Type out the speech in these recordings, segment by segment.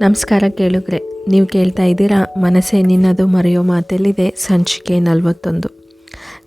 ನಮಸ್ಕಾರ ಕೇಳುಗ್ರೆ, ನೀವು ಕೇಳ್ತಾ ಇದ್ದೀರಾ, ಮನಸ್ಸೇ ನಿನ್ನದು ಮರೆಯೋ ಮಾತಲ್ಲಿದೆ ಸಂಚಿಕೆ ನಲವತ್ತೊಂದು.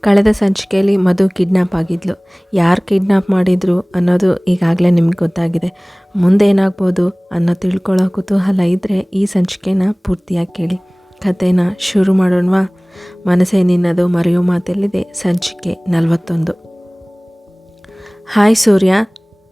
ಕಳೆದ ಸಂಚಿಕೆಯಲ್ಲಿ ಮಧು ಕಿಡ್ನಾಪ್ ಆಗಿದ್ಲು. ಯಾರು ಕಿಡ್ನಾಪ್ ಮಾಡಿದ್ರು ಅನ್ನೋದು ಈಗಾಗಲೇ ನಿಮ್ಗೆ ಗೊತ್ತಾಗಿದೆ. ಮುಂದೆ ಏನಾಗ್ಬೋದು ಅನ್ನೋ ತಿಳ್ಕೊಳ್ಳೋ ಕುತೂಹಲ ಇದ್ದರೆ ಈ ಸಂಚಿಕೆನ ಪೂರ್ತಿಯಾಗಿ ಕೇಳಿ. ಕಥೆನ ಶುರು ಮಾಡೋಣವಾ? ಮನಸ್ಸೇ ನಿನ್ನದು ಮರೆಯೋ ಮಾತೆಲ್ಲಿದೆ ಸಂಚಿಕೆ ನಲವತ್ತೊಂದು. ಹಾಯ್ ಸೂರ್ಯ,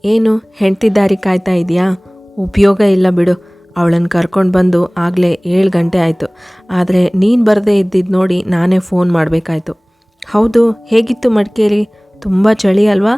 ಏನು ಹೆಂಡ್ತಿದ್ದಾರಿ ಕಾಯ್ತಾ ಇದೆಯಾ? ಉಪಯೋಗ ಇಲ್ಲ ಬಿಡು. ಅವಳನ್ನು ಕರ್ಕೊಂಡು ಬಂದು ಆಗಲೇ ಏಳು ಗಂಟೆ ಆಯಿತು. ಆದರೆ ನೀನು ಬರದೇ ಇದ್ದಿದ್ದು ನೋಡಿ ನಾನೇ ಫೋನ್ ಮಾಡಬೇಕಾಯ್ತು. ಹೌದು, ಹೇಗಿತ್ತು ಮಡಿಕೇರಿ? ತುಂಬ ಚಳಿ ಅಲ್ವಾ?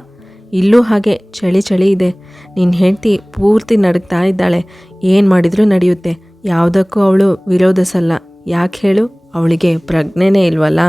ಇಲ್ಲೂ ಹಾಗೆ ಚಳಿ ಚಳಿ ಇದೆ. ನಿನ್ನ ಹೆಂಡತಿ ಪೂರ್ತಿ ನಡಗ್ತಾ ಇದ್ದಾಳೆ. ಏನು ಮಾಡಿದರೂ ನಡೆಯುತ್ತೆ. ಯಾವುದಕ್ಕೂ ಅವಳು ವಿರೋಧಿಸಲ್ಲ. ಯಾಕೆ ಹೇಳು? ಅವಳಿಗೆ ಪ್ರಜ್ಞೆನೇ ಇಲ್ವಲ್ಲ.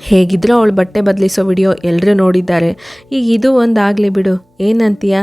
ಹೇಗಿದ್ರೂ ಅವಳು ಬಟ್ಟೆ ಬದಲಿಸೋ ವಿಡಿಯೋ ಎಲ್ಲರೂ ನೋಡಿದ್ದಾರೆ. ಈಗ ಇದು ಒಂದು ಆಗಲಿ ಬಿಡು. ಏನಂತೀಯ?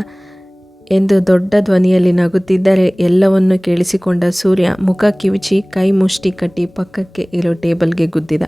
ಎಂದು ದೊಡ್ಡ ಧ್ವನಿಯಲ್ಲಿ ನಗುತ್ತಿದ್ದರೆ ಎಲ್ಲವನ್ನು ಕೇಳಿಸಿಕೊಂಡ ಸೂರ್ಯ ಮುಖ ಕಿವಿಚಿ ಕೈ ಮುಷ್ಟಿ ಕಟ್ಟಿ ಪಕ್ಕಕ್ಕೆ ಇರೋ ಟೇಬಲ್ಗೆ ಗುದ್ದಿದ.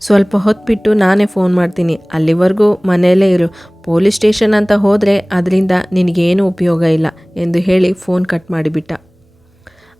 ಸ್ವಲ್ಪ ಹೊತ್ತು ಬಿಟ್ಟು ನಾನೇ ಫೋನ್ ಮಾಡ್ತೀನಿ. ಅಲ್ಲಿವರೆಗೂ ಮನೆಯಲ್ಲೇ ಇರು. ಪೊಲೀಸ್ ಸ್ಟೇಷನ್ ಅಂತ ಹೋದರೆ ಅದರಿಂದ ನಿನಗೇನು ಉಪಯೋಗ ಇಲ್ಲ ಎಂದು ಹೇಳಿ ಫೋನ್ ಕಟ್ ಮಾಡಿಬಿಟ್ಟ.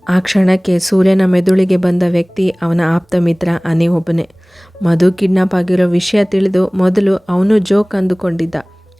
ಆ ಕ್ಷಣಕ್ಕೆ ಸೂರ್ಯನ ಮೆದುಳಿಗೆ ಬಂದ ವ್ಯಕ್ತಿ ಅವನ ಆಪ್ತ ಮಿತ್ರ ಅನಿ ಒಬ್ಬನೇ. ಮಧು ಕಿಡ್ನಾಪ್ ಆಗಿರೋ ವಿಷಯ ತಿಳಿದು ಮೊದಲು ಅವನು ಜೋಕ್ ಅಂದುಕೊಂಡಿದ್ದ.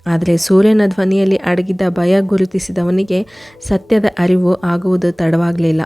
ಆದರೆ ಸೂರ್ಯನ ಧ್ವನಿಯಲ್ಲಿ ಅಡಗಿದ್ದ ಭಯ ಗುರುತಿಸಿದವನಿಗೆ ಸತ್ಯದ ಅರಿವು ಆಗುವುದು ತಡವಾಗಲಿಲ್ಲ.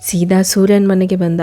ಸೀದಾ ಸೂರ್ಯನ ಮನೆಗೆ ಬಂದ.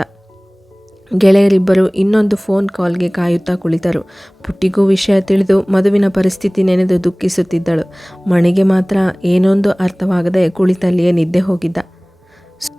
ಗೆಳೆಯರಿಬ್ಬರು ಇನ್ನೊಂದು ಫೋನ್ ಕಾಲ್ಗೆ ಕಾಯುತ್ತಾ ಕುಳಿತರು. ಪುಟ್ಟಿಗೂ ವಿಷಯ ತಿಳಿದು ಮದುವಿನ ಪರಿಸ್ಥಿತಿ ನೆನೆದು ದುಃಖಿಸುತ್ತಿದ್ದಳು. ಮಣಿಗೆ ಮಾತ್ರ ಏನೊಂದು ಅರ್ಥವಾಗದೆ ಕುಳಿತಲ್ಲಿಯೇ ನಿದ್ದೆ ಹೋಗಿದ್ದ.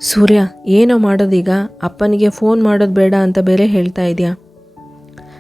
ಸೂರ್ಯ, ಏನೋ ಮಾಡೋದೀಗ? ಅಪ್ಪನಿಗೆ ಫೋನ್ ಮಾಡೋದು ಬೇಡ ಅಂತ ಬೇರೆ ಹೇಳ್ತಾ ಇದೆಯಾ?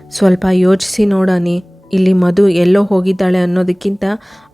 ಸ್ವಲ್ಪ ಯೋಚಿಸಿ ನೋಡಾನಿ ಇಲ್ಲಿ ಮಧು ಎಲ್ಲೋ ಹೋಗಿದ್ದಾಳೆ ಅನ್ನೋದಕ್ಕಿಂತ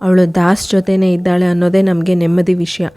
ಅವಳು ದಾಸ್ ಜೊತೆನೇ ಇದ್ದಾಳೆ ಅನ್ನೋದೇ ನಮಗೆ ನೆಮ್ಮದಿ ವಿಷಯ.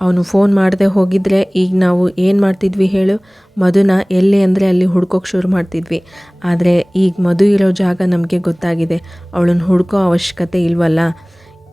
ಅವನು ಫೋನ್ ಮಾಡದೆ ಹೋಗಿದ್ರೆ ಈಗ ನಾವು ಏನು ಮಾಡ್ತಿದ್ವಿ ಹೇಳು? ಮಧುನ ಎಲ್ಲಿ ಅಂದರೆ ಅಲ್ಲಿ ಹುಡ್ಕೋಕೆ ಶುರು ಮಾಡ್ತಿದ್ವಿ. ಆದರೆ ಈಗ ಮಧು ಇರೋ ಜಾಗ ನಮಗೆ ಗೊತ್ತಾಗಿದೆ. ಅವಳನ್ನು ಹುಡ್ಕೋ ಅವಶ್ಯಕತೆ ಇಲ್ವಲ್ಲ?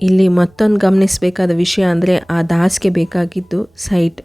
ಇಲ್ಲಿ ಮತ್ತೊಂದು ಗಮನಿಸಬೇಕಾದ ವಿಷಯ ಅಂದರೆ ಆ ದಾಸ್ಗೆ ಬೇಕಾಗಿದ್ದು ಸೈಟ್.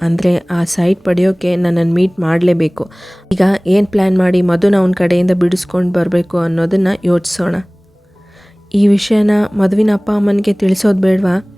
ಅಂದರೆ ಆ ಸೈಟ್ ಪಡೆಯೋಕ್ಕೆ ನನ್ನನ್ನು ಮೀಟ್ ಮಾಡಲೇಬೇಕು. ಈಗ ಏನು ಪ್ಲ್ಯಾನ್ ಮಾಡಿ ಮಧುನ ಅವನ ಕಡೆಯಿಂದ ಬಿಡಿಸ್ಕೊಂಡು ಬರಬೇಕು ಅನ್ನೋದನ್ನು ಯೋಚಿಸೋಣ. ಈ ವಿಷಯನ ಮದುವಿನ ಅಪ್ಪ ಅಮ್ಮನಿಗೆ ತಿಳಿಸೋದು ಬೇಡವಾ?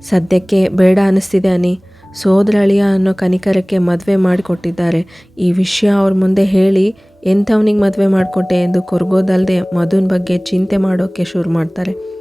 ಸದ್ಯಕ್ಕೆ ಬೇಡ ಅನ್ನಿಸ್ತಿದೆ ಅನಿ. ಸೋದರಳಿಯ ಅನ್ನೋ ಕನಿಕರಕ್ಕೆ ಮದುವೆ ಮಾಡಿಕೊಟ್ಟಿದ್ದಾರೆ. ಈ ವಿಷಯ ಅವ್ರ ಮುಂದೆ ಹೇಳಿ ಎಂಥವನಿಗೆ ಮದುವೆ ಮಾಡಿಕೊಟ್ಟೆ ಎಂದು ಕೊರಗೋದಲ್ಲದೆ ಮಧುನ ಬಗ್ಗೆ ಚಿಂತೆ ಮಾಡೋಕ್ಕೆ ಶುರು ಮಾಡ್ತಾರೆ.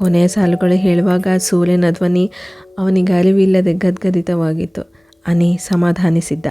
ಕೊನೆಯ ಸಾಲುಗಳು ಹೇಳುವಾಗ ಸೂರ್ಯನ ಧ್ವನಿ ಅವನಿಗೆ ಅರಿವಿಲ್ಲದೆ ಗದ್ಗದಿತವಾಗಿತ್ತು. ಅನಿ ಸಮಾಧಾನಿಸಿದ್ದ.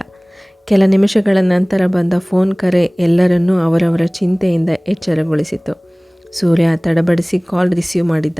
ಕೆಲ ನಿಮಿಷಗಳ ನಂತರ ಬಂದ ಫೋನ್ ಕರೆ ಎಲ್ಲರನ್ನೂ ಅವರವರ ಚಿಂತೆಯಿಂದ ಎಚ್ಚರಗೊಳಿಸಿತು ಸೂರ್ಯ ತಡಬಡಿಸಿ ಕಾಲ್ ರಿಸೀವ್ ಮಾಡಿದ್ದ.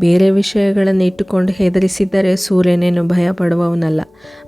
ಬೇರೆ ವಿಷಯಗಳನ್ನು ಇಟ್ಟುಕೊಂಡು ಹೆದರಿಸಿದ್ದರೆ ಸೂರ್ಯನೇನು ಭಯ ಪಡುವವನಲ್ಲ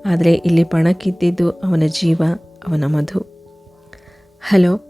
ಆದರೆ ಇಲ್ಲಿ ಪಣಕ್ಕಿದ್ದಿದ್ದು ಅವನ ಜೀವ, ಅವನ ಮಧು. ಹಲೋ?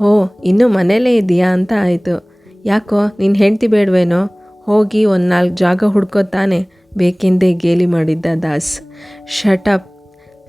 ಓ, ಇನ್ನೂ ಮನೇಲೇ ಇದೆಯಾ ಅಂತ ಆಯಿತು. ಯಾಕೋ ನಿನ್ನ ಹೆಂಡ್ತಿ ಬೇಡವೇನೋ? ಹೋಗಿ ಒಂದು ನಾಲ್ಕು ಜಾಗ ಹುಡ್ಕೋತಾನೆ ಬೇಕೆಂದೇ ಗೇಲಿ ಮಾಡಿದ್ದ ದಾಸ್. ಶಟಪ್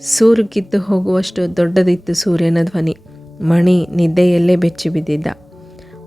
ಸೂರು ಕಿತ್ತು ಹೋಗುವಷ್ಟು ದೊಡ್ಡದಿತ್ತು ಸೂರ್ಯನ ಧ್ವನಿ. ಮಣಿ ನಿದ್ದೆಯಲ್ಲೇ ಬೆಚ್ಚಿ ಬಿದ್ದಿದ್ದ.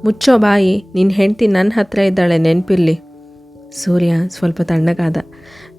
ಮುಚ್ಚೋ ಬಾಯಿ ನಿನ್ನ ಹೆಂಡ್ತಿ ನನ್ನ ಹತ್ರ ಇದ್ದಾಳೆ, ನೆನಪಿರ್ಲಿ. ಸೂರ್ಯ ಸ್ವಲ್ಪ ತಣ್ಣಗಾದ.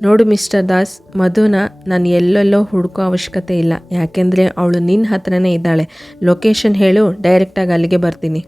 ನೋಡು ಮಿಸ್ಟರ್ ದಾಸ್, ಮಧುನ ನಾನು ಎಲ್ಲೆಲ್ಲೋ ಹುಡುಕೋ ಅವಶ್ಯಕತೆ ಇಲ್ಲ. ಯಾಕೆಂದರೆ ಅವಳು ನಿನ್ನ ಹತ್ರನೇ ಇದ್ದಾಳೆ. ಲೊಕೇಶನ್ ಹೇಳು, ಡೈರೆಕ್ಟಾಗಿ ಅಲ್ಲಿಗೆ ಬರ್ತೀನಿ.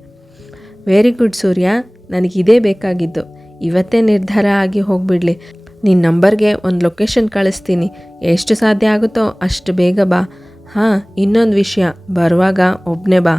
ವೆರಿ ಗುಡ್ ಸೂರ್ಯ. ನನಗಿದೇ ಬೇಕಾಗಿದ್ದು. ಇವತ್ತೇ ನಿರ್ಧಾರ ಆಗಿ ಹೋಗಿಬಿಡ್ಲಿ. ನಿನ್ನ ನಂಬರ್ಗೆ ಒಂದು ಲೊಕೇಶನ್ ಕಳಿಸ್ತೀನಿ. ಎಷ್ಟು ಸಾಧ್ಯ ಆಗುತ್ತೋ ಅಷ್ಟು ಬೇಗ ಬಾ. ಹಾಂ, ಇನ್ನೊಂದು ವಿಷಯ. ಬರುವಾಗ ಒಬ್ಬನೇ ಬಾ.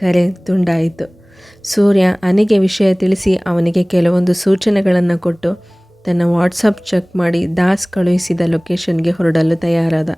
ಕರೆ ತುಂಡಾಯಿತು. ಸೂರ್ಯ ಅನಿಗೆ ವಿಷಯ ತಿಳಿಸಿ ಅವನಿಗೆ ಕೆಲವೊಂದು ಸೂಚನೆಗಳನ್ನು ಕೊಟ್ಟು ತನ್ನ ವಾಟ್ಸಪ್ ಚೆಕ್ ಮಾಡಿ ದಾಸ್ ಕಳುಹಿಸಿದ ಲೊಕೇಶನ್ಗೆ ಹೊರಡಲು ತಯಾರಾದ.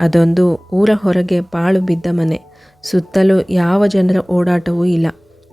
ಅದೊಂದು ಊರ ಹೊರಗೆ ಪಾಳು ಬಿದ್ದ ಮನೆ. ಸುತ್ತಲೂ ಯಾವ ಜನರ ಓಡಾಟವೂ ಇಲ್ಲ.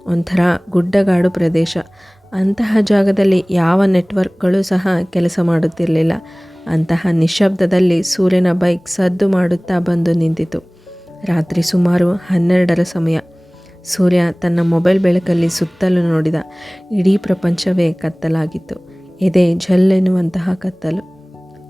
ಒಂಥರ ಗುಡ್ಡಗಾಡು ಪ್ರದೇಶ. ಅಂತಹ ಜಾಗದಲ್ಲಿ ಯಾವ ನೆಟ್ವರ್ಕ್ಗಳು ಸಹ ಕೆಲಸ ಮಾಡುತ್ತಿರಲಿಲ್ಲ. ಅಂತಹ ನಿಶಬ್ದದಲ್ಲಿ ಸೂರ್ಯನ ಬೈಕ್ ಸದ್ದು ಮಾಡುತ್ತಾ ಬಂದು ನಿಂತಿತು. ರಾತ್ರಿ ಸುಮಾರು ಹನ್ನೆರಡರ ಸಮಯ. ಸೂರ್ಯ ತನ್ನ ಮೊಬೈಲ್ ಬೆಳಕಲ್ಲಿ ಸುತ್ತಲೂ ನೋಡಿದ. ಇಡೀ ಪ್ರಪಂಚವೇ ಕತ್ತಲಾಗಿತ್ತು. ಎದೆ ಝಲ್ಲೆನ್ನುವಂತಹ ಕತ್ತಲು.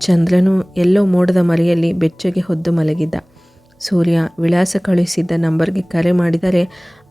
ಚಂದ್ರನು ಎಲ್ಲೋ ಮೋಡದ ಮರೆಯಲ್ಲಿ ಬೆಚ್ಚಗೆ ಹೊದ್ದು ಮಲಗಿದ್ದ. ಸೂರ್ಯ ವಿಳಾಸ ಕಳುಹಿಸಿದ್ದ ನಂಬರ್ಗೆ ಕರೆ ಮಾಡಿದರೆ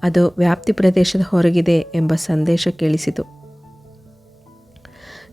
ಅದು ವ್ಯಾಪ್ತಿ ಪ್ರದೇಶದ ಹೊರಗಿದೆ ಎಂಬ ಸಂದೇಶ ಕೇಳಿಸಿತು.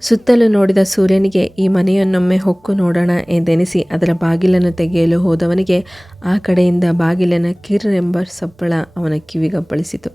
ಸುತ್ತಲೂ ನೋಡಿದ ಸೂರ್ಯನಿಗೆ, ಈ ಮನೆಯನ್ನೊಮ್ಮೆ ಹೊಕ್ಕು ನೋಡೋಣ ಎಂದೆನಿಸಿ ಅದರ ಬಾಗಿಲನ್ನು ತೆಗೆಯಲು ಹೋದವನಿಗೆ, ಆ ಕಡೆಯಿಂದ ಬಾಗಿಲನ ಕಿರ್ ಎಂಬ ಸಪ್ಪಳ ಅವನ ಕಿವಿಗಪ್ಪಳಿಸಿತು.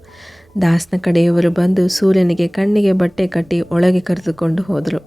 ದಾಸ್ನ ಕಡೆಯವರು ಬಂದು ಸೂರ್ಯನಿಗೆ ಕಣ್ಣಿಗೆ ಬಟ್ಟೆ ಕಟ್ಟಿ ಒಳಗೆ ಕರೆದುಕೊಂಡು ಹೋದರು.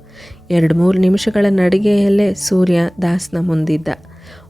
ಎರಡು ಮೂರು ನಿಮಿಷಗಳ ನಡಿಗೆಯಲ್ಲೇ ಸೂರ್ಯ ದಾಸ್ನ ಮುಂದಿದ್ದ.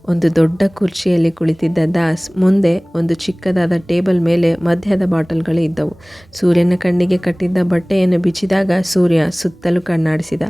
ಒಂದು ದೊಡ್ಡ ಕುರ್ಚಿಯಲ್ಲಿ ಕುಳಿತಿದ್ದ ದಾಸ್ ಮುಂದೆ ಒಂದು ಚಿಕ್ಕದಾದ ಟೇಬಲ್ ಮೇಲೆ ಮದ್ಯದ ಬಾಟಲ್ಗಳು ಇದ್ದವು. ಸೂರ್ಯನ ಕಣ್ಣಿಗೆ ಕಟ್ಟಿದ್ದ ಬಟ್ಟೆಯನ್ನು ಬಿಚ್ಚಿದಾಗ ಸೂರ್ಯ ಸುತ್ತಲೂ ಕಣ್ಣಾಡಿಸಿದ.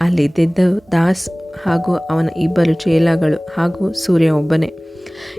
ಅಲ್ಲಿದ್ದ ದಾಸ್ ಹಾಗೂ ಅವನ ಇಬ್ಬರು ಚೇಲಾಗಳು ಹಾಗೂ ಸೂರ್ಯ ಒಬ್ಬನೇ.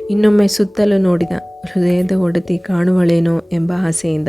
ಇನ್ನೊಮ್ಮೆ ಸುತ್ತಲೂ ನೋಡಿದ, ಹೃದಯದ ಒಡತಿ ಕಾಣುವಳೇನೋ ಎಂಬ ಆಸೆಯಿಂದ.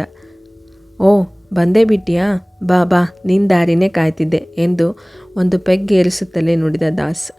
ಓ, ಬಂದೇ ಬಿಟ್ಟಿಯಾ? ಬಾ ಬಾ ನಿನ್ನ ದಾರಿನೇ ಕಾಯ್ತಿದ್ದೆ ಎಂದು ಒಂದು ಪೆಗ್ ಏರಿಸುತ್ತಲೇ ನುಡಿದ ದಾಸ್.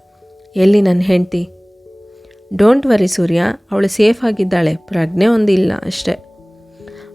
ಎಲ್ಲಿ ನನ್ನ ಹೆಂಡ್ತಿ? Don't worry Surya. ಅವಳು ಸೇಫ್ ಆಗಿದ್ದಾಳೆ. ಪ್ರಜ್ಞೆ ಒಂದಿಲ್ಲ ಅಷ್ಟೇ.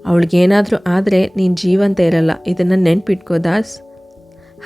ಅವಳಿಗೇನಾದರೂ ಆದರೆ ನೀನು ಜೀವಂತ ಇರಲ್ಲ. ಇದನ್ನು ನೆನ್ಪಿಟ್ಕೋ, ದಾಸ್.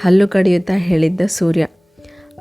ಹಲ್ಲು ಕಡಿಯುತ್ತಾ ಹೇಳಿದ್ದ ಸೂರ್ಯ.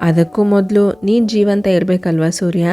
ಅದಕ್ಕೂ ಮೊದಲು ನೀನು ಜೀವಂತ ಇರಬೇಕಲ್ವಾ ಸೂರ್ಯ?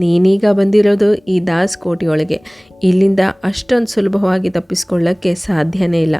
ನೀನೀಗ ಬಂದಿರೋದು ಈ ದಾಸ್ ಕೋಟೆಯೊಳಗೆ. ಇಲ್ಲಿಂದ ಅಷ್ಟೊಂದು ಸುಲಭವಾಗಿ ತಪ್ಪಿಸ್ಕೊಳ್ಳೋಕ್ಕೆ ಸಾಧ್ಯನೇ ಇಲ್ಲ.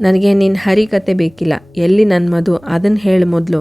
ನನಗೆ ನಿನ್ನ ಹರಿಕತೆ ಬೇಕಿಲ್ಲ. ಎಲ್ಲಿ ನನ್ನ ಮದು ಅದನ್ನು ಹೇಳು ಮೊದಲು.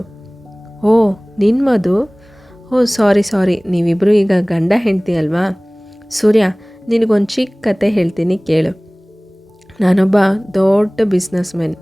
ಓ ನಿನ್ನ ಮಧು? ಓ, ಸಾರಿ ಸಾರಿ. ನೀವಿಬ್ಬರು ಈಗ ಗಂಡ ಹೆಂಡತಿ ಅಲ್ವಾ? ಸೂರ್ಯ, ನಿನಗೊಂದು ಚಿಕ್ಕ ಕತೆ ಹೇಳ್ತೀನಿ ಕೇಳು. ನಾನೊಬ್ಬ ದೊಡ್ಡ ಬಿಸ್ನೆಸ್ ಮೆನ್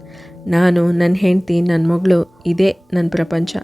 ನಾನು ನನ್ನ ಹೆಂಡತಿ ನನ್ನ ಮಗಳು, ಇದೇ ನನ್ನ ಪ್ರಪಂಚ.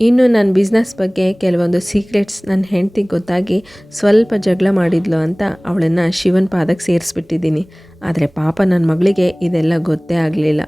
ಇನ್ನು ನನ್ನ ಬಿಸ್ನೆಸ್ ಬಗ್ಗೆ ಕೆಲವೊಂದು ಸೀಕ್ರೆಟ್ಸ್ ನನ್ನ ಹೆಂಡ್ತಿಗೆ ಗೊತ್ತಾಗಿ ಸ್ವಲ್ಪ ಜಗಳ ಮಾಡಿದ್ಲು ಅಂತ ಅವಳನ್ನು ಶಿವನ ಪಾದಕ್ಕೆ ಸೇರಿಸ್ಬಿಟ್ಟಿದ್ದೀನಿ. ಆದರೆ ಪಾಪ ನನ್ನ ಮಗಳಿಗೆ ಇದೆಲ್ಲ ಗೊತ್ತೇ ಆಗಲಿಲ್ಲ.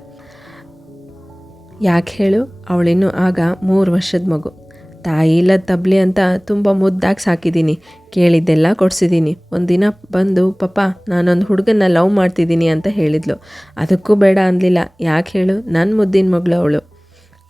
ಯಾಕೆ ಹೇಳು? ಅವಳಿನ್ನೂ ಆಗ ಮೂರು ವರ್ಷದ ಮಗು. ತಾಯಿ ಇಲ್ಲ ತಬ್ಲಿ ಅಂತ ತುಂಬ ಮುದ್ದಾಗಿ ಸಾಕಿದ್ದೀನಿ. ಕೇಳಿದ್ದೆಲ್ಲ ಕೊಡಿಸಿದ್ದೀನಿ. ಒಂದಿನ ಬಂದು, ಪಪ್ಪ, ನಾನೊಂದು ಹುಡುಗನ್ನ ಲವ್ ಮಾಡ್ತಿದ್ದೀನಿ ಅಂತ ಹೇಳಿದ್ಲು. ಅದಕ್ಕೂ ಬೇಡ ಅನ್ನಲಿಲ್ಲ ಯಾಕೆ ಹೇಳು? ನನ್ನ ಮುದ್ದಿನ ಮಗಳು ಅವಳು.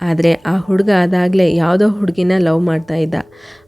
ಆದರೆ ಆ ಹುಡುಗ ಅದಾಗಲೇ ಯಾವುದೋ ಹುಡುಗಿನ ಲವ್ ಮಾಡ್ತಾ ಇದ್ದ.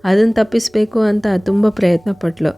ಅದನ್ನು ತಪ್ಪಿಸಬೇಕು ಅಂತ ತುಂಬ ಪ್ರಯತ್ನ ಪಟ್ಲು.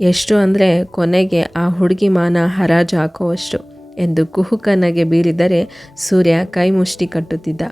ಎಷ್ಟು ಅಂದರೆ ಕೊನೆಗೆ ಆ ಹುಡುಗಿ ಮಾನ ಹರಾಜು ಹಾಕೋವಷ್ಟು ಎಂದು ಕುಹುಕನಗೆ ಬೀರಿದರೆ ಸೂರ್ಯ ಕೈ ಮುಷ್ಟಿ ಕಟ್ಟುತ್ತಿದ್ದ.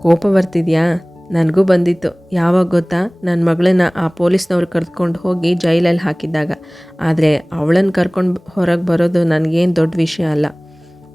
ಕೋಪ ಬರ್ತಿದ್ಯಾ? ನನಗೂ ಬಂದಿತ್ತು. ಯಾವಾಗ ಗೊತ್ತಾ? ನನ್ನ ಮಗಳನ್ನ ಆ ಪೊಲೀಸ್ನವ್ರು ಕರ್ಕೊಂಡು ಹೋಗಿ ಜೈಲಲ್ಲಿ ಹಾಕಿದ್ದಾಗ. ಆದರೆ ಅವಳನ್ನು ಕರ್ಕೊಂಡು ಹೊರಗೆ ಬರೋದು ನನಗೇನು ದೊಡ್ಡ ವಿಷಯ ಅಲ್ಲ.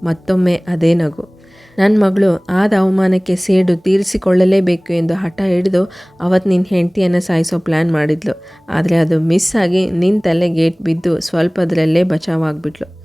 ಮತ್ತೊಮ್ಮೆ ಅದೇ ನಗು. ನನ್ನ ಮಗಳು ಆದ ಅವಮಾನಕ್ಕೆ ಸೇಡು ತೀರಿಸಿಕೊಳ್ಳಲೇಬೇಕು ಎಂದು ಹಠ ಹಿಡಿದು ಅವತ್ತು ನಿನ್ನ ಹೆಂಡತಿಯನ್ನು ಸಾಯಿಸೋ ಪ್ಲ್ಯಾನ್ ಮಾಡಿದ್ಲು. ಆದರೆ ಅದು ಮಿಸ್ ಆಗಿ ನಿನ್ನ ತಲೆ ಗೇಟ್ ಬಿದ್ದು ಸ್ವಲ್ಪದರಲ್ಲೇ ಬಚಾವಾಗ್ಬಿಟ್ಲು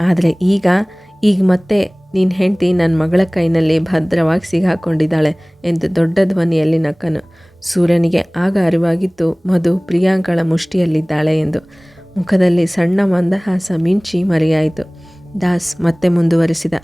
ಆದರೆ ಈಗ ಈಗ ಮತ್ತೆ ನಿನ್ನ ಹೆಂಡತಿ ನನ್ನ ಮಗಳ ಕೈನಲ್ಲಿ ಭದ್ರವಾಗಿ ಸಿಗಾಕೊಂಡಿದ್ದಾಳೆ ಎಂದು ದೊಡ್ಡ ಧ್ವನಿಯಲ್ಲಿ ನಕ್ಕನು. ಸೂರ್ಯನಿಗೆ ಆಗ ಅರಿವಾಗಿತ್ತು, ಮಧು ಪ್ರಿಯಾಂಕಳ ಮುಷ್ಟಿಯಲ್ಲಿದ್ದಾಳೆ ಎಂದು. ಮುಖದಲ್ಲಿ ಸಣ್ಣ ಮಂದಹಾಸ ಮಿಂಚಿ ಮರೆಯಾಯಿತು. ದಾಸ್ ಮತ್ತೆ ಮುಂದುವರಿಸಿದ.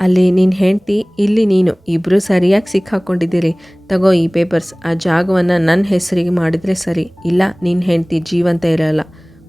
ಅಲ್ಲಿ ನಿನ್ನ ಹೆಂಡತಿ, ಇಲ್ಲಿ ನೀನು. ಇಬ್ಬರೂ ಸರಿಯಾಗಿ ಸಿಕ್ಕಾಕೊಂಡಿದ್ದೀರಿ. ತಗೋ ಈ ಪೇಪರ್ಸ್. ಆ ಜಾಗವನ್ನು ನನ್ನ ಹೆಸರಿಗೆ ಮಾಡಿದರೆ ಸರಿ. ಇಲ್ಲ ನಿನ್ನ ಹೆಂಡತಿ ಜೀವಂತ ಇರಲ್ಲ,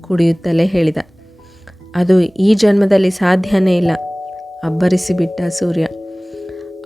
ಕುಡಿಯುತ್ತಲೇ ಹೇಳಿದ. ಅದು ಈ ಜನ್ಮದಲ್ಲಿ ಸಾಧ್ಯನೇ ಇಲ್ಲ. ಅಬ್ಬರಿಸಿಬಿಟ್ಟ ಸೂರ್ಯ.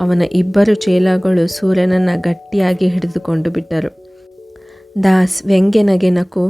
ಅವನ ಇಬ್ಬರು ಚೇಲಾಗಳು ಸೂರ್ಯನನ್ನು ಗಟ್ಟಿಯಾಗಿ ಹಿಡಿದುಕೊಂಡು ಬಿಟ್ಟರು. ದಾಸ್ ವ್ಯಂಗ್ಯನಗೆ ನಕು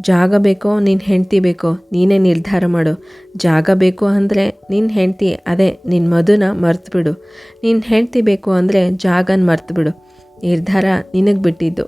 ಜಾಗ ಬೇಕೋ ನಿನ್ನ ಹೆಂಡ್ತಿ ಬೇಕೋ? ನೀನೇ ನಿರ್ಧಾರ ಮಾಡು. ಜಾಗ ಬೇಕು ಅಂದರೆ ನಿನ್ನ ಹೆಂಡ್ತಿ, ಅದೇ ನಿನ್ನ ಮಧುನ ಮರ್ತುಬಿಡು. ನಿನ್ನ ಹೆಂಡ್ತಿ ಬೇಕು ಅಂದರೆ ಜಾಗನ ಮರ್ತುಬಿಡು. ನಿರ್ಧಾರ ನಿನಗೆ ಬಿಟ್ಟಿದ್ದು.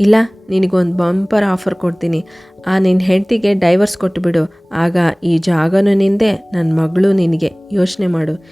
ಇಲ್ಲ, ನಿನಗೊಂದು ಬಂಪರ್ ಆಫರ್ ಕೊಡ್ತೀನಿ. ಆ ನಿನ್ನ ಹೆಂಡತಿಗೆ ಡೈವರ್ಸ್ ಕೊಟ್ಟುಬಿಡು ಆಗ ಈ ಜಾಗನೂ ನಿಂದೆ ನನ್ನ ಮಗಳು ನಿನಗೆ. ಯೋಚನೆ ಮಾಡು.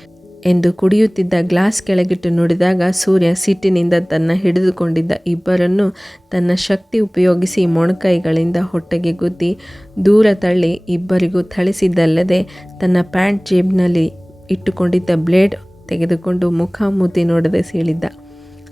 ಎಂದು ಕುಡಿಯುತ್ತಿದ್ದ ಗ್ಲಾಸ್ ಕೆಳಗಿಟ್ಟು ನೋಡಿದಾಗ ಸೂರ್ಯ ಸಿಟ್ಟಿನಿಂದ ತನ್ನ ಹಿಡಿದುಕೊಂಡಿದ್ದ ಇಬ್ಬರನ್ನು ತನ್ನ ಶಕ್ತಿ ಉಪಯೋಗಿಸಿ ಮೊಣಕೈಗಳಿಂದ ಹೊಟ್ಟೆಗೆ ಗುದ್ದಿ ದೂರ ತಳ್ಳಿ ಇಬ್ಬರಿಗೂ ಥಳಿಸಿದ್ದಲ್ಲದೆ ತನ್ನ ಪ್ಯಾಂಟ್ ಜೇಬ್ನಲ್ಲಿ ಇಟ್ಟುಕೊಂಡಿದ್ದ ಬ್ಲೇಡ್ ತೆಗೆದುಕೊಂಡು ಮುಖ ಮುದ್ದಿ ನೋಡದೆ ಸೀಳಿದ್ದ.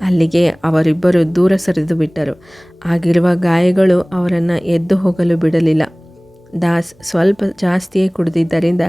ಅಲ್ಲಿಗೆ ಅವರಿಬ್ಬರು ದೂರ ಸರಿದು ಬಿಟ್ಟರು. ಆಗಿರುವ ಗಾಯಗಳು ಅವರನ್ನು ಎದ್ದು ಹೋಗಲು ಬಿಡಲಿಲ್ಲ. ದಾಸ್ ಸ್ವಲ್ಪ ಜಾಸ್ತಿಯೇ ಕುಡಿದಿದ್ದರಿಂದ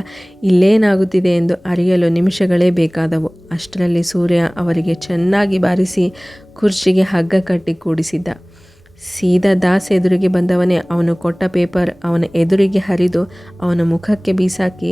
ಇಲ್ಲೇನಾಗುತ್ತಿದೆ ಎಂದು ಅರಿಯಲು ನಿಮಿಷಗಳೇ ಬೇಕಾದವು. ಅಷ್ಟರಲ್ಲಿ ಸೂರ್ಯ ಅವರಿಗೆ ಚೆನ್ನಾಗಿ ಬಾರಿಸಿ ಕುರ್ಚಿಗೆ ಹಗ್ಗ ಕಟ್ಟಿ ಕೂಡಿಸಿದ್ದ. ಸೀದಾ ದಾಸ್ ಎದುರಿಗೆ ಬಂದವನೇ, ಅವನು ಕೊಟ್ಟ ಪೇಪರ್ ಅವನ ಎದುರಿಗೆ ಹರಿದು ಅವನ ಮುಖಕ್ಕೆ ಬೀಸಾಕಿ,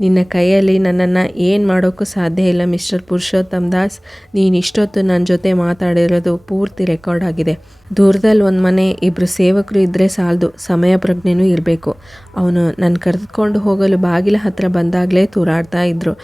ನಿನ್ನ ಕೈಯಲ್ಲಿ ನನ್ನನ್ನು ಏನು ಮಾಡೋಕ್ಕೂ ಸಾಧ್ಯ ಇಲ್ಲ ಮಿಸ್ಟರ್ ಪುರುಷೋತ್ತಮ್ ದಾಸ್, ನೀನು ಇಷ್ಟೊತ್ತು ನನ್ನ ಜೊತೆ ಮಾತಾಡಿರೋದು ಪೂರ್ತಿ ರೆಕಾರ್ಡ್ ಆಗಿದೆ. ದೂರದಲ್ಲಿ ಒಂದು ಮನೆ ಇಬ್ಬರು ಸೇವಕರು ಇದ್ದರೆ ಸಾಲದು, ಸಮಯ ಪ್ರಜ್ಞೆನೂ ಇರಬೇಕು. ಅವನು ನನ್ನ ಕರೆದುಕೊಂಡು ಹೋಗಲು ಬಾಗಿಲ ಹತ್ತಿರ ಬಂದಾಗಲೇ ತೂರಾಡ್ತಾ ಇದ್ದರು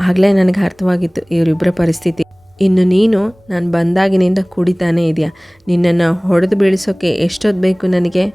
ಆಗಲೇ ನನಗೆ ಅರ್ಥವಾಗಿತ್ತು ಇವರಿಬ್ಬರ ಪರಿಸ್ಥಿತಿ. ಇನ್ನು ನೀನು ನಾನು ಬಂದಾಗಿನಿಂದ ಕುಡಿತಾನೇ ಇದೆಯಾ. ನಿನ್ನನ್ನು ಹೊಡೆದು ಬೀಳಿಸೋಕ್ಕೆ ಎಷ್ಟೊತ್ತು ಬೇಕು ನನಗೆ?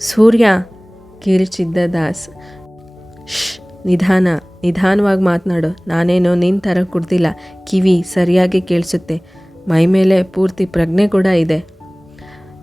ಸೂರ್ಯ, ಕಿರಿಚಿದ್ದ ದಾಸ್. ಶ್ ನಿಧಾನ, ನಿಧಾನವಾಗಿ ಮಾತನಾಡು. ನಾನೇನೋ ನಿನ್ನ ಥರ ಕುಡ್ದಿಲ್ಲ. ಕಿವಿ ಸರಿಯಾಗಿ ಕೇಳಿಸುತ್ತೆ. ಮೈ ಮೇಲೆ ಪೂರ್ತಿ ಪ್ರಜ್ಞೆ ಕೂಡ ಇದೆ.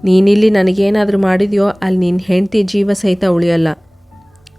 ನೀನಿಲ್ಲಿ ನನಗೇನಾದರೂ ಮಾಡಿದೆಯೋ, ಅಲ್ಲಿ ನಿನ್ನ ಹೆಂಡತಿ ಜೀವ ಸಹಿತ ಉಳಿಯಲ್ಲ.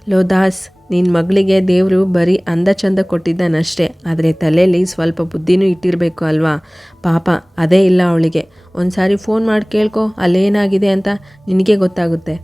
ಲೋ ದಾಸ್ ನಿನ್ನ ಮಗಳಿಗೆ ದೇವರು ಬರೀ ಅಂದ ಚಂದ ಕೊಟ್ಟಿದ್ದಾನಷ್ಟೇ, ಆದರೆ ತಲೆಯಲ್ಲಿ ಸ್ವಲ್ಪ ಬುದ್ಧಿನೂ ಇಟ್ಟಿರಬೇಕು ಅಲ್ವಾ? ಪಾಪ, ಅದೇ ಇಲ್ಲ ಅವಳಿಗೆ. ಒಂದು ಸಾರಿ ಫೋನ್ ಮಾಡಿ ಕೇಳ್ಕೊ, ಅಲ್ಲೇನಾಗಿದೆ ಅಂತ ನಿನಗೆ ಗೊತ್ತಾಗುತ್ತೆ.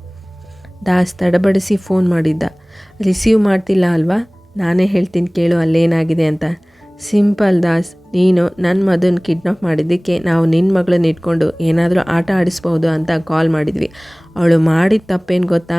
ದಾಸ್ ತಡಬಡಿಸಿ ಫೋನ್ ಮಾಡಿದ್ದ. ರಿಸೀವ್ ಮಾಡ್ತಿಲ್ಲ ಅಲ್ವಾ? ನಾನೇ ಹೇಳ್ತೀನಿ ಕೇಳು ಅಲ್ಲೇನಾಗಿದೆ ಅಂತ. ಸಿಂಪಲ್ ದಾಸ್, ನೀನು ನನ್ನ ಮದನ್ ಕಿಡ್ನಾಪ್ ಮಾಡಿದ್ದಕ್ಕೆ ನಾವು ನಿನ್ನ ಮಗಳನ್ನ ಇಟ್ಕೊಂಡು ಏನಾದರೂ ಆಟ ಆಡಿಸ್ಬೋದು ಅಂತ ಕಾಲ್ ಮಾಡಿದ್ವಿ. ಅವಳು ಮಾಡಿದ ತಪ್ಪೇನು ಗೊತ್ತಾ?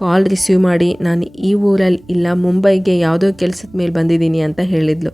ಕಾಲ್ ರಿಸೀವ್ ಮಾಡಿ ನಾನು ಈ ಊರಲ್ಲಿ ಇಲ್ಲ, ಮುಂಬೈಗೆ ಯಾವುದೋ ಕೆಲಸದ ಮೇಲೆ ಬಂದಿದ್ದೀನಿ ಅಂತ ಹೇಳಿದ್ಲು.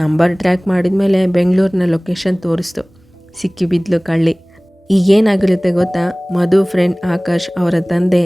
ನಂಬರ್ ಟ್ರ್ಯಾಕ್ ಮಾಡಿದ ಮೇಲೆ ಬೆಂಗಳೂರಿನ ಲೊಕೇಶನ್ ತೋರಿಸ್ತು. ಸಿಕ್ಕಿಬಿದ್ಲು ಕಳ್ಳಿ. ಈಗೇನಾಗಿರುತ್ತೆ ಗೊತ್ತಾ? ಮಧು ಫ್ರೆಂಡ್ ಆಕಾಶ್ ಅವರ ತಂದೆ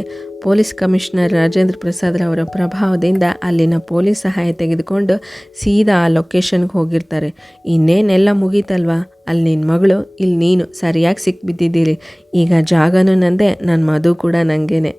ಪೊಲೀಸ್ ಕಮಿಷನರ್ ರಾಜೇಂದ್ರ ಪ್ರಸಾದ್ ಅವರ ಪ್ರಭಾವದಿಂದ ಅಲ್ಲಿನ ಪೊಲೀಸ್ ಸಹಾಯ ತೆಗೆದುಕೊಂಡು ಸೀದಾ ಆ ಲೊಕೇಶನ್ಗೆ ಹೋಗಿರ್ತಾರೆ. ಇನ್ನೇನೆಲ್ಲ ಮುಗೀತಲ್ವಾ? ಅಲ್ಲಿ ನಿನ್ನ ಮಗಳು, ಇಲ್ಲಿ ನೀನು ಸರಿಯಾಗಿ ಸಿಕ್ಕಿಬಿದ್ದಿದ್ದೀರಿ ಈಗ ಜಾಗನೂ ನಂದೆ ನನ್ನ ಮಧು ಕೂಡ ನನಗೇನೆ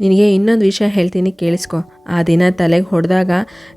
ನಿನಗೆ ಇನ್ನೊಂದು ವಿಷಯ ಹೇಳ್ತೀನಿ ಕೇಳಿಸ್ಕೊ. ಆ ದಿನ ತಲೆಗೆ ಹೊಡೆದಾಗ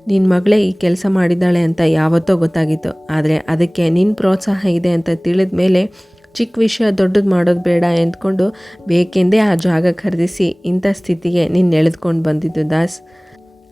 ನಿನ್ನ ಮಗಳೇ ಈ ಕೆಲಸ ಮಾಡಿದ್ದಾಳೆ ಅಂತ ಯಾವತ್ತೋ ಗೊತ್ತಾಗಿತ್ತು. ಆದರೆ ಅದಕ್ಕೆ ನಿನ್ನ ಪ್ರೋತ್ಸಾಹ ಇದೆ ಅಂತ ತಿಳಿದ ಮೇಲೆ ಚಿಕ್ಕ ವಿಷಯ ದೊಡ್ಡದು ಮಾಡೋದು ಬೇಡ ಎಂದ್ಕೊಂಡು ಬೇಕೆಂದೇ ಆ ಜಾಗ ಖರೀದಿಸಿ ಇಂಥ ಸ್ಥಿತಿಗೆ ನಿನ್ನ ಎಳೆದುಕೊಂಡು ಬಂದಿದ್ದು ದಾಸ್.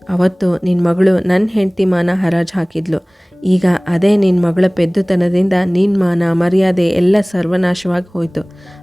ಅವತ್ತು ನಿನ್ನ ಮಗಳು ನನ್ನ ಹೆಂಡತಿ ಮಾನ ಹರಾಜು ಹಾಕಿದ್ಲು. ಈಗ ಅದೇ ನಿನ್ನ ಮಗಳ ಪೆದ್ದುತನದಿಂದ ನಿನ್ನ ಮಾನ, ಮರ್ಯಾದೆ ಎಲ್ಲ ಸರ್ವನಾಶವಾಗಿ ಹೋಯಿತು.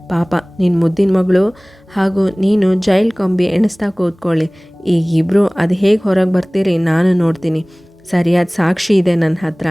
ಪಾಪ ನಿನ್ನ ಮುದ್ದಿನ ಮಗಳು ಹಾಗೂ ನೀನು ಜೈಲ್ ಕೊಂಬಿ ಎಣಿಸ್ತಾ ಕೂತ್ಕೊಳ್ಳಿ. ಈಗ ಇಬ್ಬರು ಅದು ಹೇಗೆ ಹೊರಗೆ ಬರ್ತೀರಿ ನಾನು ನೋಡ್ತೀನಿ. ಸರಿಯಾದ ಸಾಕ್ಷಿ ಇದೆ ನನ್ನ ಹತ್ರ.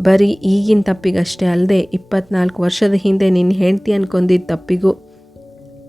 ಬರೀ ಈಗಿನ ತಪ್ಪಿಗಷ್ಟೇ ಅಲ್ಲದೆ ಇಪ್ಪತ್ನಾಲ್ಕು ವರ್ಷದ ಹಿಂದೆ ನಿನ್ನ ಹೆಂಡತಿ ಅನ್ಕೊಂಡಿದ್ದ ತಪ್ಪಿಗೂ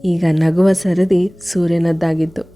ಈಗ ನಗುವ ಸರದಿ ಸೂರ್ಯನದ್ದಾಗಿತ್ತು.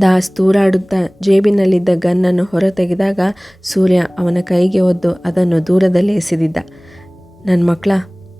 ದಾಸ್ ತೂರಾಡುತ್ತಾ ಜೇಬಿನಲ್ಲಿದ್ದ ಗನ್ನನ್ನು ಹೊರತೆಗೆದಾಗ ಸೂರ್ಯ ಅವನ ಕೈಗೆ ಒದ್ದು ಅದನ್ನು ದೂರದಲ್ಲಿ ಎಸೆದಿದ್ದ. ನನ್ನ ಮಕ್ಕಳ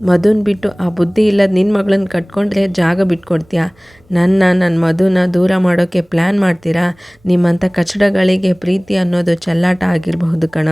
ಮಧುನ್ ಬಿಟ್ಟು ಆ ಬುದ್ಧಿ ಇಲ್ಲದ ನಿನ್ನ ಮಗಳನ್ನ ಕಟ್ಕೊಂಡ್ರೆ ಜಾಗ ಬಿಟ್ಕೊಡ್ತೀಯಾ? ನನ್ನ ನನ್ನ ಮಧುನ ದೂರ ಮಾಡೋಕ್ಕೆ ಪ್ಲ್ಯಾನ್ ಮಾಡ್ತೀರಾ? ನಿಮ್ಮಂಥ ಕಚಡಗಳಿಗೆ ಪ್ರೀತಿ ಅನ್ನೋದು ಚೆಲ್ಲಾಟ ಆಗಿರಬಹುದು ಕಣ.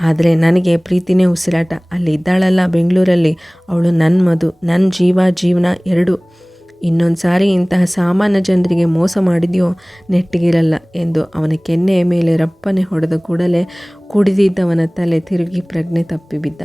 ಆದರೆ ನನಗೆ ಪ್ರೀತಿನೇ ಉಸಿರಾಟ. ಅಲ್ಲಿ ಇದ್ದಾಳಲ್ಲ ಬೆಂಗಳೂರಲ್ಲಿ. ಅವಳು ನನ್ನ ಮಧು ನನ್ನ ಜೀವ, ಜೀವನ ಎರಡು ಇನ್ನೊಂದು ಸಾರಿ ಇಂತಹ ಸಾಮಾನ್ಯ ಜನರಿಗೆ ಮೋಸ ಮಾಡಿದೆಯೋ ನೆಟ್ಟಿಗಿರಲ್ಲ ಎಂದು ಅವನ ಕೆನ್ನೆಯ ಮೇಲೆ ರಪ್ಪನೆ ಹೊಡೆದ ಕೂಡಲೇ ಕುಡಿದಿದ್ದವನ ತಲೆ ತಿರುಗಿ ಪ್ರಜ್ಞೆ ತಪ್ಪಿ ಬಿದ್ದ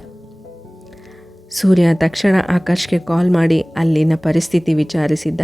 ಸೂರ್ಯ ತಕ್ಷಣ ಆಕಾಶ್ಗೆ ಕಾಲ್ ಮಾಡಿ ಅಲ್ಲಿನ ಪರಿಸ್ಥಿತಿ ವಿಚಾರಿಸಿದ್ದ.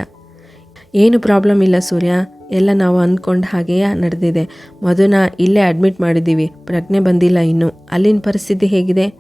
ಏನು ಪ್ರಾಬ್ಲಮ್ ಇಲ್ಲ ಸೂರ್ಯ, ಎಲ್ಲ ನಾವು ಅಂದ್ಕೊಂಡ ಹಾಗೆಯೇ ನಡೆದಿದೆ. ಮಧುನ ಇಲ್ಲೇ ಅಡ್ಮಿಟ್ ಮಾಡಿದ್ದೀವಿ, ಪ್ರಜ್ಞೆ ಬಂದಿಲ್ಲ ಇನ್ನೂ. ಅಲ್ಲಿನ ಪರಿಸ್ಥಿತಿ ಹೇಗಿದೆ?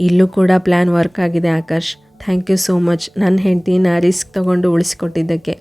ಇಲ್ಲೂ ಕೂಡ ಪ್ಲ್ಯಾನ್ ವರ್ಕ್ ಆಗಿದೆ Akash. Thank you so much ನನ್ನ ಹೆಂಡತಿನ ರಿಸ್ಕ್ ತಗೊಂಡು ಉಳಿಸ್ಕೊಟ್ಟಿದ್ದಕ್ಕೆ.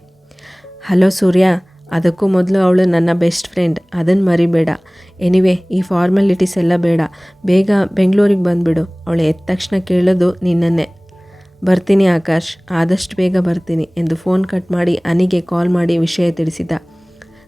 ಹಲೋ ಸೂರ್ಯ. ಅದಕ್ಕೂ ಮೊದಲು ಅವಳು ನನ್ನ ಬೆಸ್ಟ್ ಫ್ರೆಂಡ್ ಅದನ್ನು ಮರಿಬೇಡ. ಎನಿವೆ ಈ ಫಾರ್ಮಾಲಿಟೀಸ್ ಎಲ್ಲ ಬೇಡ. ಬೇಗ ಬೆಂಗಳೂರಿಗೆ ಬಂದುಬಿಡು. ಅವಳು ಎದ್ದ ತಕ್ಷಣ ಕೇಳೋದು ನಿನ್ನನ್ನೇ. ಬರ್ತೀನಿ ಆಕಾಶ್. ಆದಷ್ಟು ಬೇಗ ಬರ್ತೀನಿ ಎಂದು ಫೋನ್ ಕಟ್ ಮಾಡಿ ಅನಿಗೆ ಕಾಲ್ ಮಾಡಿ ವಿಷಯ ತಿಳಿಸಿದ.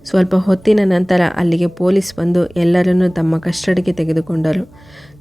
ಸ್ವಲ್ಪ ಹೊತ್ತಿನ ನಂತರ ಅಲ್ಲಿಗೆ ಪೊಲೀಸ್ ಬಂದು ಎಲ್ಲರನ್ನೂ ತಮ್ಮ ಕಸ್ಟಡಿಗೆ ತೆಗೆದುಕೊಂಡರು.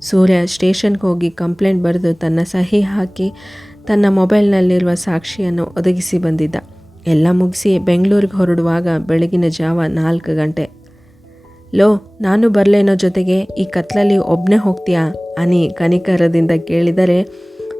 ಸೂರ್ಯ ಸ್ಟೇಷನ್ಗೆ ಹೋಗಿ ಕಂಪ್ಲೇಂಟ್ ಬರೆದು ತನ್ನ ಸಹಿ ಹಾಕಿ ತನ್ನ ಮೊಬೈಲ್ನಲ್ಲಿರುವ ಸಾಕ್ಷಿಯನ್ನು ಒದಗಿಸಿ ಬಂದಿದ್ದ. ಎಲ್ಲ ಮುಗಿಸಿ ಬೆಂಗಳೂರಿಗೆ ಹೊರಡುವಾಗ ಬೆಳಗಿನ ಜಾವ ನಾಲ್ಕು ಗಂಟೆ. ಲೋ, ನಾನು ಬರಲೇನೋ ಜೊತೆಗೆ, ಈ ಕತ್ಲಲ್ಲಿ ಒಬ್ಬನೇ ಹೋಗ್ತೀಯಾ? ಅನಿ ಕನಿಕರದಿಂದ ಕೇಳಿದರೆ,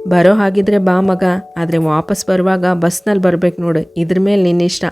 ಬರೋ ಹಾಗಿದ್ರೆ ಬಾ ಮಗ, ಆದರೆ ವಾಪಸ್ ಬರುವಾಗ ಬಸ್ನಲ್ಲಿ ಬರಬೇಕು ನೋಡು, ಇದ್ರ ಮೇಲೆ ನಿನ್ನಿಷ್ಟ,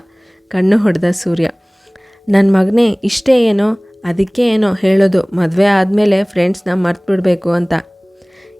ಕಣ್ಣು ಹೊಡೆದ ಸೂರ್ಯ. ನನ್ನ ಮಗನೇ, ಇಷ್ಟೇ ಏನೋ, ಅದಕ್ಕೆ ಏನೋ ಹೇಳೋದು, ಮದುವೆ ಆದಮೇಲೆ ಫ್ರೆಂಡ್ಸ್ನ ಮರ್ತು ಬಿಡಬೇಕು ಅಂತ.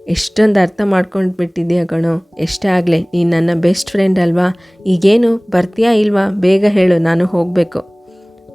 ಎಷ್ಟೊಂದು ಅರ್ಥ ಮಾಡ್ಕೊಂಡು ಬಿಟ್ಟಿದ್ದೀಯ ಕಣೋ? ಎಷ್ಟೇ ಆಗಲಿ, ನೀನು ನನ್ನ ಬೆಸ್ಟ್ ಫ್ರೆಂಡ್ ಅಲ್ವಾ? ಈಗೇನು, ಬರ್ತೀಯಾ ಇಲ್ವಾ? ಬೇಗ ಹೇಳು, ನಾನು ಹೋಗಬೇಕು.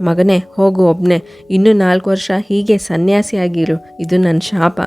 ಮಗನೇ, ಹೋಗು ಒಬ್ಬನೇ ಇನ್ನೂ ನಾಲ್ಕು ವರ್ಷ ಹೀಗೆ ಸನ್ಯಾಸಿಯಾಗಿರು ಇದು ನನ್ನ ಶಾಪ.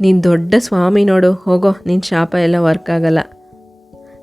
ನೀನು ದೊಡ್ಡ ಸ್ವಾಮಿ ನೋಡು, ಹೋಗೋ. ನಿನ್ನ ಶಾಪ ಎಲ್ಲ ವರ್ಕ್ ಆಗಲ್ಲ.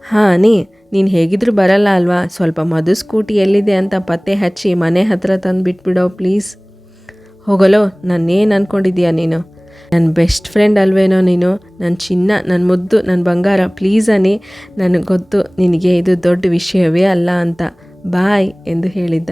ಹಾಂ, ನೀ, ನೀನು ಹೇಗಿದ್ರೂ ಬರಲ್ಲ ಅಲ್ವಾ? ಸ್ವಲ್ಪ ಮದು ಸ್ಕೂಟಿ ಎಲ್ಲಿದೆ ಅಂತ ಪತ್ತೆ ಹಚ್ಚಿ ಮನೆ ಹತ್ರ ತಂದು ಬಿಟ್ಬಿಡೋ ಪ್ಲೀಸ್ ಹೋಗಲೋ ನಾನೇನು ಅಂದ್ಕೊಂಡಿದ್ದೀಯಾ ನೀನು? ನನ್ನ ಬೆಸ್ಟ್ ಫ್ರೆಂಡ್ ಅಲ್ವೇನೋ ನೀನು? ನನ್ನ ಚಿನ್ನ, ನನ್ನ ಮುದ್ದು, ನನ್ನ ಬಂಗಾರ, ಪ್ಲೀಸ್ ಅನಿ. ನನಗೆ ಗೊತ್ತು ನಿನಗೆ ಇದು ದೊಡ್ಡ ವಿಷಯವೇ ಅಲ್ಲ ಅಂತ. ಬಾಯ್ ಎಂದು ಹೇಳಿದ್ದ.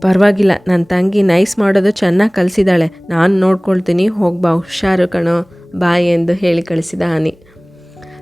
ಪರವಾಗಿಲ್ಲ ನನ್ನ ತಂಗಿ ನೈಸ್ ಮಾಡೋದು ಚೆನ್ನಾಗಿ ಕಲಿಸಿದಾಳೆ. ನಾನು ನೋಡ್ಕೊಳ್ತೀನಿ ಹೋಗ್ಬಾ ಹುಷಾರು ಕಣೋ. ಬಾಯ್ ಎಂದು ಹೇಳಿ ಕಳಿಸಿದ ಆನಿ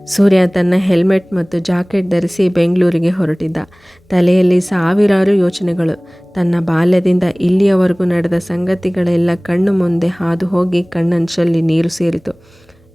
ಸೂರ್ಯ ತನ್ನ ಹೆಲ್ಮೆಟ್ ಮತ್ತು ಜಾಕೆಟ್ ಧರಿಸಿ ಬೆಂಗಳೂರಿಗೆ ಹೊರಟಿದ್ದ. ತಲೆಯಲ್ಲಿ ಸಾವಿರಾರು ಯೋಚನೆಗಳು. ತನ್ನ ಬಾಲ್ಯದಿಂದ ಇಲ್ಲಿಯವರೆಗೂ ನಡೆದ ಸಂಗತಿಗಳೆಲ್ಲ ಕಣ್ಣು ಮುಂದೆ ಹಾದು ಹೋಗಿ ಕಣ್ಣಂಚಲ್ಲಿ ನೀರು ಸೇರಿತು.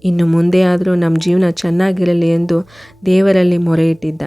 ಇನ್ನು ಮುಂದೆ ಆದರೂ ನಮ್ಮ ಜೀವನ ಚೆನ್ನಾಗಿರಲಿ ಎಂದು ದೇವರಲ್ಲಿ ಮೊರೆ ಇಟ್ಟಿದ್ದ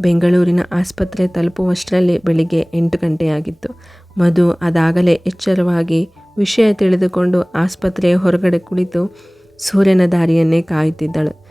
ಬೆಂಗಳೂರಿನ ಆಸ್ಪತ್ರೆ ತಲುಪುವಷ್ಟರಲ್ಲಿ ಬೆಳಿಗ್ಗೆ ಎಂಟು ಗಂಟೆಯಾಗಿತ್ತು. ಮಧು ಅದಾಗಲೇ ಎಚ್ಚರವಾಗಿ ವಿಷಯ ತಿಳಿದುಕೊಂಡು ಆಸ್ಪತ್ರೆಯ ಹೊರಗಡೆ ಕುಳಿತು ಸೂರ್ಯನ ದಾರಿಯನ್ನೇ ಕಾಯುತ್ತಿದ್ದಳು.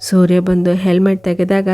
ಸೂರ್ಯ ಬಂದು ಹೆಲ್ಮೆಟ್ ತೆಗೆದಾಗ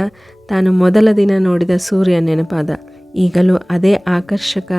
ತಾನು ಮೊದಲ ದಿನ ನೋಡಿದ ಸೂರ್ಯ ನೆನಪಾದ. ಈಗಲೂ ಅದೇ ಆಕರ್ಷಕ,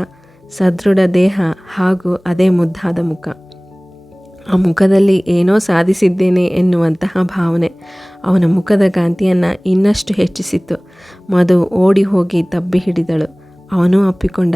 ಸದೃಢ ದೇಹ ಹಾಗೂ ಅದೇ ಮುದ್ದಾದ ಮುಖ. ಆ ಮುಖದಲ್ಲಿ ಏನೋ ಸಾಧಿಸಿದ್ದೇನೆ ಎನ್ನುವಂತಹ ಭಾವನೆ ಅವನ ಮುಖದ ಕಾಂತಿಯನ್ನು ಇನ್ನಷ್ಟು ಹೆಚ್ಚಿಸಿತ್ತು. ಮಧು ಓಡಿ ಹೋಗಿ ತಬ್ಬಿ ಹಿಡಿದಳು. ಅವನೂ ಅಪ್ಪಿಕೊಂಡ,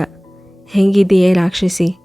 ಹೆಂಗಿದೆಯೇ ರಾಕ್ಷಸಿ?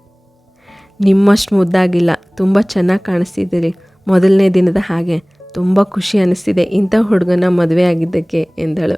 ನಿಮ್ಮಷ್ಟು ಮುದ್ದಾಗಿಲ್ಲ, ತುಂಬ ಚೆನ್ನಾಗಿ ಕಾಣಿಸ್ತಿದ್ದೀರಿ. ಮೊದಲನೇ ದಿನದ ಹಾಗೆ. ತುಂಬ ಖುಷಿ ಅನ್ನಿಸ್ತಿದೆ ಇಂಥ ಹುಡುಗನ ಮದುವೆ ಆಗಿದ್ದಕ್ಕೆ ಎಂದಳು.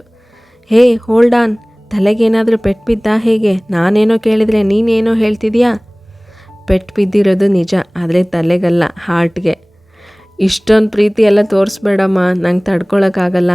ಹೇ ಹೋಲ್ಡ್ ಆನ್ ತಲೆಗೇನಾದರೂ ಪೆಟ್ಟು ಬಿದ್ದಾ ಹೇಗೆ? ನಾನೇನೋ ಕೇಳಿದರೆ ನೀನೇನೋ ಹೇಳ್ತಿದ್ಯಾ? ಪೆಟ್ಟು ಬಿದ್ದಿರೋದು ನಿಜ, ಆದರೆ ತಲೆಗಲ್ಲ ಹಾರ್ಟ್ಗೆ ಇಷ್ಟೊಂದು ಪ್ರೀತಿ ಎಲ್ಲ ತೋರಿಸ್ಬೇಡಮ್ಮ, ನಂಗೆ ತಡ್ಕೊಳಕ್ಕಾಗಲ್ಲ.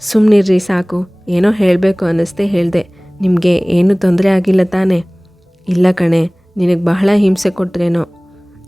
ಸುಮ್ಮನಿರ್ರಿ ಸಾಕು, ಏನೋ ಹೇಳಬೇಕು ಅನ್ನಿಸ್ದೆ ಹೇಳಿದೆ. ನಿಮಗೆ ಏನು ತೊಂದರೆ ಆಗಿಲ್ಲ ತಾನೇ? ಇಲ್ಲ ಕಣೆ, ನಿನಗೆ ಬಹಳ ಹಿಂಸೆ ಕೊಟ್ರೇನೋ?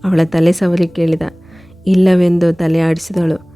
ಅವಳ ತಲೆ ಸವರಿ ಕೇಳಿದ. ಇಲ್ಲವೆಂದು ತಲೆ ಆಡಿಸಿದಳು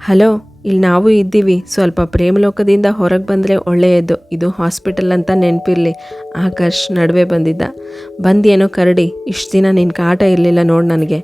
ಹಲೋ, ಇಲ್ಲಿ ನಾವು ಇದ್ದೀವಿ. ಸ್ವಲ್ಪ ಪ್ರೇಮಲೋಕದಿಂದ ಹೊರಗೆ ಬಂದರೆ ಒಳ್ಳೆಯದು. ಇದು ಹಾಸ್ಪಿಟಲ್ ಅಂತ ನೆನಪಿರಲಿ. ಆಕಾಶ್ ನಡುವೆ ಬಂದಿದ್ದ. ಬಂದೇನೋ ಕರಡಿ, ಇಷ್ಟು ದಿನ ನಿನ್ನ ಕಾಟ ಇರಲಿಲ್ಲ ನೋಡು ನನಗೆ.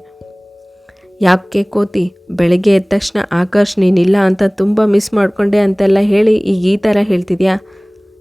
ಯಾಕೆ ಕೋತಿ? ಬೆಳಗ್ಗೆ ಎದ್ದ ತಕ್ಷಣ ಆಕಾಶ್ ನೀನಿಲ್ಲ ಅಂತ ತುಂಬ ಮಿಸ್ ಮಾಡಿಕೊಂಡೆ ಅಂತೆಲ್ಲ ಹೇಳಿ ಈಗ ಈ ಥರ ಹೇಳ್ತಿದ್ಯಾ?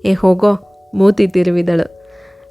ಏ, ಹೋಗೋ. ಮೂತಿ ತಿರುವಿದಳು.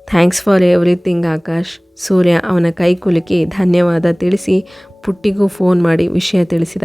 Thanks for everything, Akash. Surya ಅವನ ಕೈ ಕುಲುಕಿ ಧನ್ಯವಾದ ತಿಳಿಸಿ ಪುಟ್ಟಿಗೂ ಫೋನ್ ಮಾಡಿ ವಿಷಯ ತಿಳಿಸಿದ.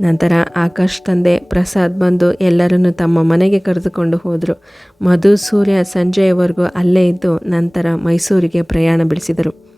ನಂತರ ಆಕಾಶ್ ತಂದೆ ಪ್ರಸಾದ್ ಬಂದು ಎಲ್ಲರನ್ನು ತಮ್ಮ ಮನೆಗೆ ಕರೆದುಕೊಂಡು ಹೋದರು. ಮಧು, ಸೂರ್ಯ ಸಂಜೆಯವರೆಗೂ ಅಲ್ಲೇ ಇದ್ದು ನಂತರ ಮೈಸೂರಿಗೆ ಪ್ರಯಾಣ ಬೆಳೆಸಿದರು.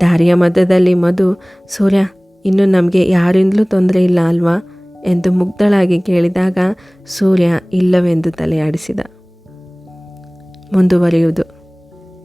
ದಾರಿಯ ಮಧ್ಯದಲ್ಲಿ ಮಧು, ಸೂರ್ಯ, ಇನ್ನು ನಮಗೆ ಯಾರಿಂದಲೂ ತೊಂದರೆ ಇಲ್ಲ ಅಲ್ವಾ? ಎಂದು ಮುಗ್ಧಳಾಗಿ ಕೇಳಿದಾಗ ಸೂರ್ಯ ಇಲ್ಲವೆಂದು ತಲೆಯಾಡಿಸಿದ. ಮುಂದುವರಿಯುವುದು.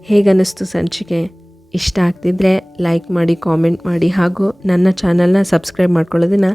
ಹೇಗನ್ನಿಸ್ತು ಸಂಚಿಕೆ? ಇಷ್ಟ ಆಗ್ತಿದ್ರೆ ಲೈಕ್ ಮಾಡಿ ಕಾಮೆಂಟ್ ಮಾಡಿ ಹಾಗೂ ನನ್ನ ಚಾನಲ್ನ ಸಬ್ಸ್ಕ್ರೈಬ್ ಮಾಡ್ಕೊಳ್ಳೋದನ್ನು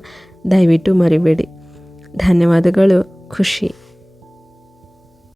ದಯವಿಟ್ಟು ಮರಿಬೇಡಿ. ಧನ್ಯವಾದಗಳು, ಖುಷಿ.